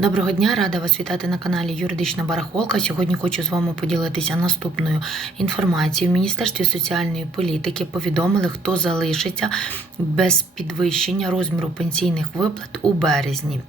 Доброго дня, рада вас вітати на каналі Юридична Барахолка. Сьогодні хочу з вами поділитися наступною інформацією. В Міністерстві соціальної політики повідомили, хто залишиться без підвищення розміру пенсійних виплат у березні.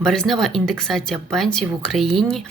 Березнева індексація пенсій в Україні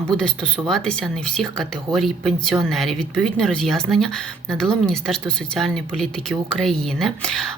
буде стосуватися не всіх категорій пенсіонерів. Відповідне роз'яснення надало Міністерство соціальної політики України,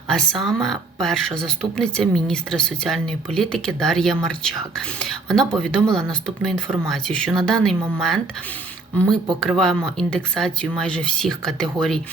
а саме перша заступниця міністра соціальної політики Дар'я Марчак. Вона повідомила наступну інформацію, що на даний момент ми покриваємо індексацію майже всіх категорій.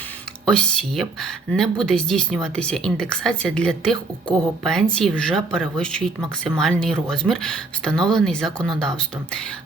Осіб не буде здійснюватися індексація для тих, у кого пенсії вже перевищують максимальний розмір, встановлений законодавством.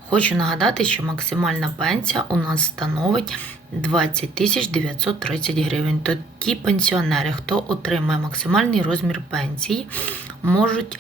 Хочу нагадати, що максимальна пенсія у нас становить 20 тисяч 930 гривень. То ті пенсіонери, хто отримує максимальний розмір пенсії, можуть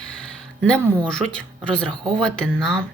не можуть розраховувати на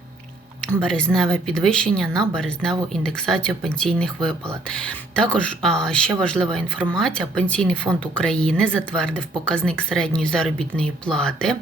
березневе підвищення на березневу індексацію пенсійних виплат. Також ще важлива інформація: Пенсійний фонд України затвердив показник середньої заробітної плати.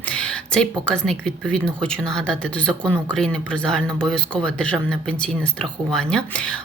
Цей показник, відповідно, хочу нагадати до закону України про загальнообов'язкове державне пенсійне страхування,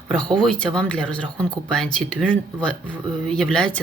враховується вам для розрахунку пенсії, то він ва-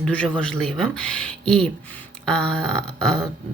дуже важливим. І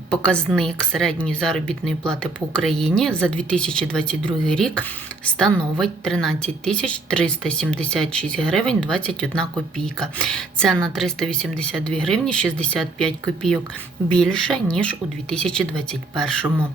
показник середньої заробітної плати по Україні за 2022 рік становить 13 тисяч 376 гривень 21 копійка. Це на 382 гривні 65 копійок більше, ніж у 2021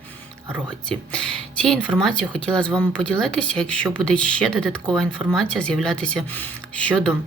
році. Цією інформацією хотіла з вами поділитися. Якщо буде ще додаткова інформація з'являтися щодо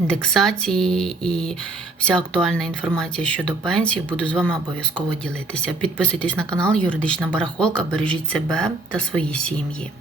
індексації і вся актуальна інформація щодо пенсій, буду з вами обов'язково ділитися. Підписуйтесь на канал Юридична Барахолка, бережіть себе та свої сім'ї.